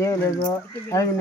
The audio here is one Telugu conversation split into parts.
ఏం లేదు అవి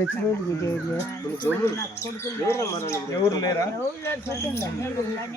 ఎవరు లేరా?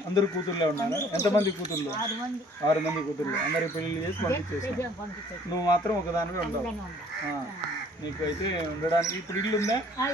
అందరు కూతుర్లే ఉన్నారు? ఎంతమంది కూతుర్లు ఆరు మంది కూతుర్లు అందరి పెళ్ళి చేసి పంపించేసి నువ్వు మాత్రం ఒకదానివే ఉండవు. నీకు అయితే ఉండడానికి ఇప్పుడు ఇల్లు ఉందా? ఆ,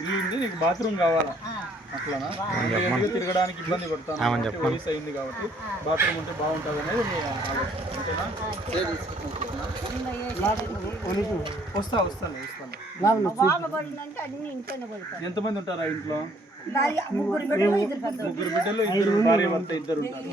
ఇల్లు ఉంది నీకు బాత్రూమ్ కావాలా? అట్లానా? తిరగడానికి ఇబ్బంది పడతాను? వయసు అయింది కాబట్టి బాత్రూమ్ ఉంటే బాగుంటుంది అనేది నీ ఆలోచన వస్తా వస్తాను వస్తాను ఎంతమంది ఉంటారా ఇంట్లో? ముగ్గురు బిడ్డలు ఇద్దరు పెద్దలు ముగ్గురు బిడ్డలు ఇద్దరు భార్య భర్త ఇద్దరు ఉంటారు.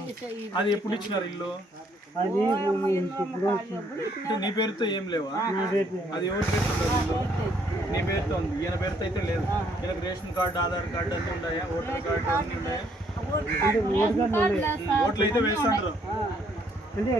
అది ఎప్పుడు ఇచ్చినారు ఇల్లు? అది ఇప్పుడు అంటే నీ పేరుతో ఏం లేవా? అది ఎవరి పేరుతో నీ పేరుతో ఉంది. ఈయన పేరుతో అయితే లేదు. ఈయనకు రేషన్ కార్డు ఆధార్ కార్డు అన్నీ ఉన్నాయా? ఓటర్ కార్డు అన్నీ ఉన్నాయా? ఓట్లు అయితే వేస్తుంటారు అంటే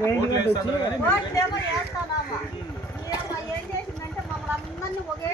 మమ్మల్ని ఒకే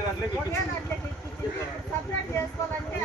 దాంట్లో సపరేట్ చేసుకోవాలంటే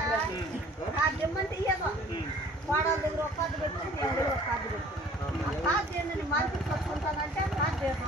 ఆ దిమ్మంటే ఇయ్యదు. కోడల దగ్గర ఒక కార్డు పెట్టుకుని నేను దగ్గర ఒక కార్డు పెట్టుకుని ఆ కార్డు ఏంటని మార్కెట్ వచ్చుకుంటానంటే కార్డు లేదు.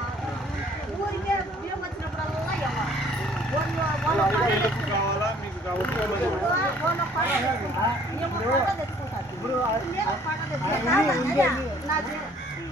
ఊరికే బియ్యం వచ్చినప్పుడల్లా ఇవ్వాలి.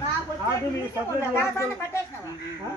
నాకు వచ్చేది కట్టేసినావా?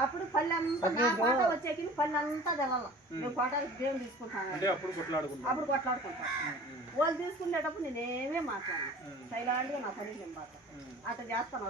అప్పుడు పల్లె అంతా నా వచ్చేకి పల్లె అంతా తెలాల నేను పాట దేవుని తీసుకుంటాను అంటే అప్పుడు కొట్లాడుకుంటాం అప్పుడు కొట్లాడుకుంటాను వాళ్ళు తీసుకునేటప్పుడు నేనేమే మాట్లాడను. సైలెంట్గా నా పని నేను మాట్లాడతాను అట్లా చేస్తాను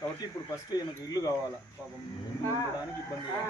కాబట్టి ఇప్పుడు ఫస్ట్ ఈయనకు ఇల్లు కావాలా? పాపం ఇల్లు ఉండడానికి ఇబ్బంది లేదు.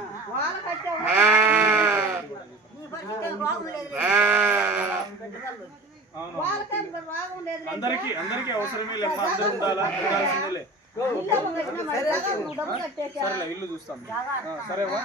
అందరికి అందరికి అవసరమే లేమ్మా అందరూ ఉండాలా? కట్టేసి సరేలే ఇల్లు చూస్తాం సరేవా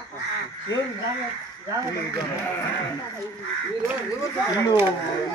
ఇల్లు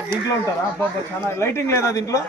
దీంట్లో ఉంటారా? అబ్బా చాలా లైటింగ్ లేదా దీంట్లో?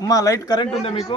అమ్మా లైట్ కరెంట్ ఉందా మీకు?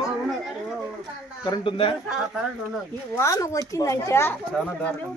కరెంట్ ఉందా? వాన వచ్చిందంటే చాలా దారుణం.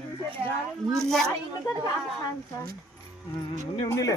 ఉన్ని ఉన్నిలే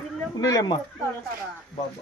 బాబా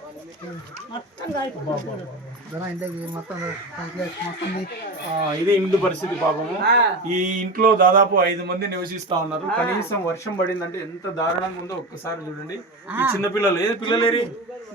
ఇదే ఇంటి పరిస్థితి పాపము. ఈ ఇంట్లో దాదాపు ఐదు మంది నివసిస్తా ఉన్నారు. కనీసం వర్షం పడిందంటే ఎంత దారుణంగా ఉందో ఒక్కసారి చూడండి. ఈ చిన్న పిల్లలు ఏది పిల్లలేరి?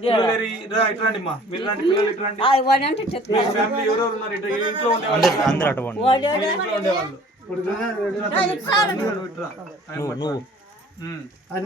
పిల్లలేరి రా ఇట్లాంటి? మా మీరు పిల్లలు ఇట్లాంటి మీ ఫ్యామిలీ ఎవరెవరు ఉన్నారు ఇట్లా ఈ ఇంట్లో ఉండేవాళ్ళు ఈ ఇంట్లో ఉండేవాళ్ళు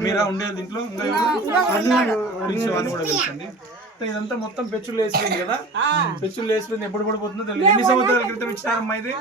మీరా ఉండేది ఇంట్లో కూడా ఇదంతా మొత్తం పెచ్చులు వేసిపోయింది కదా. పెచ్చులు వేసిపోయింది ఎప్పుడు పడిపోతుందో తెలియదు. ఎన్ని సంవత్సరాల క్రితం ఇచ్చినారమ్మా ఇది?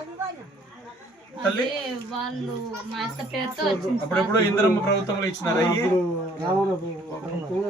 తల్లి? వాళ్ళు మా అత్త పేరుతో వచ్చింది అప్పుడెప్పుడు ఇందిరమ్మ ప్రభుత్వంలో ఇచ్చినారా ఇయ్యి?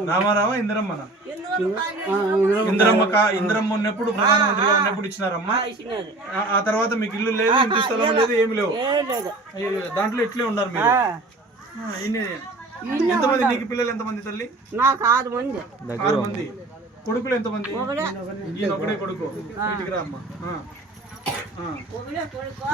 రామారావా ఇందిరమ్మన? ఇందిరమ్మ ఇందిరమ్మ ఉన్నప్పుడు ప్రధానమంత్రిగా ఉన్నప్పుడు ఇచ్చినారమ్మా? ఆ- తర్వాత మీకు ఇల్లు లేదు ఇంటి స్థలం లేదు ఏమి లేవు. అయ్యో, దాంట్లో ఇట్లే ఉన్నారు మీరు. ఎంతమంది? నీకు పిల్లలు ఎంతమంది తల్లి? నాకు ఆరు మంది. ఆరు మంది. కొడుకులు ఎంతమంది? ఈయన ఒకడే కొడుకు. ఇంటికి రా అమ్మా.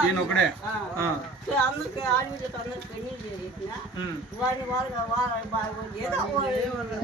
ఈయన ఒకడే.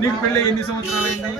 నీకు పెళ్ళి ఎన్ని సంవత్సరాలు అయింది?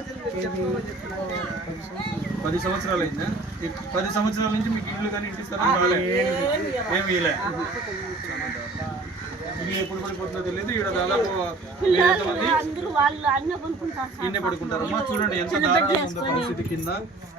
పది సంవత్సరాలు. అయిందా? ఈ పది సంవత్సరాల నుంచి మీకు ఇల్లు కానీ ఇంటి స్థలం ఏమి ఇలే ఇల్లు ఎప్పుడు పడిపోతుందో తెలియదు. ఇక్కడ దాదాపు. ఇన్నే పడుకుంటారమ్మా? చూడండి ఎంత దారుణంగా ఉందో పరిస్థితి కింద.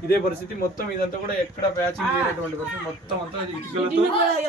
ఇదే పరిస్థితి మొత్తం ఇదంతా కూడా ఎక్కడ ప్యాచింగ్ చేయనటువంటి పరిస్థితి. మొత్తం అంతా ఇటుకలతో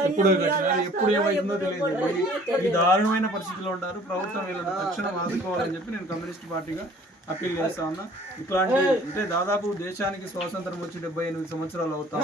ఎప్పుడు కట్టినారు ఎప్పుడు ఏమైందో తెలియదు. ఈ- ఈ దారుణమైన పరిస్థితిలో ఉంటారు ప్రభుత్వం వీళ్ళని తక్షణం ఆదుకోవాలని చెప్పి నేను కమ్యూనిస్ట్ పార్టీగా అప్పీల్ చేస్తా ఉన్నా ఇట్లాంటి అంటే దాదాపు దేశానికి స్వాతంత్రం వచ్చి డెబ్బై ఎనిమిది సంవత్సరాలు అవుతా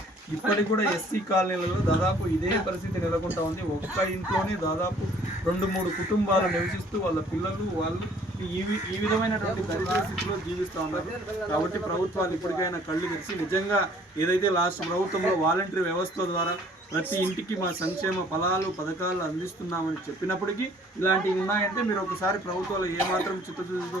ఇప్పటికి కూడా ఎస్సీ కాలనీలలో దాదాపు ఇదే పరిస్థితి నెలకొంటా ఉంది. ఒక్క ఇంట్లోనే దాదాపు రెండు మూడు కుటుంబాలు నివసిస్తూ వాళ్ళ పిల్లలు వాళ్ళు ఈ వి- ఈ విధమైనటువంటి పరిస్థితిలో జీవిస్తూ ఉన్నారు. కాబట్టి ప్రభుత్వాలు ఇప్పటికైనా కళ్ళు తెరిచి నిజంగా ఏదైతే లాస్ట్ ప్రభుత్వంలో వాలంటరీ వ్యవస్థ ద్వారా ప్రతి ఇంటికి మా సంక్షేమ ఫలాలు పథకాలు అందిస్తున్నామని చెప్పినప్పటికీ ఇలాంటివి ఉన్నాయంటే మీరు ఒకసారి ప్రభుత్వాలు ఏమాత్రం చిత్తశుద్ధితో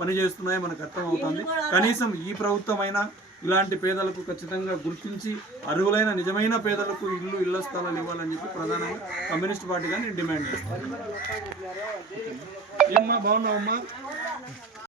పనిచేస్తున్నాయో మనకు అర్థమవుతుంది. కనీసం ఈ ప్రభుత్వమైనా ఇలాంటి పేదలకు ఖచ్చితంగా గుర్తించి అర్హులైన నిజమైన పేదలకు ఇల్లు ఇళ్ళ స్థలాలు ఇవ్వాలని చెప్పి ప్రధానంగా కమ్యూనిస్ట్ పార్టీగా నేను డిమాండ్ చేస్తాను ఏమ్మా బాగున్నావమ్మా?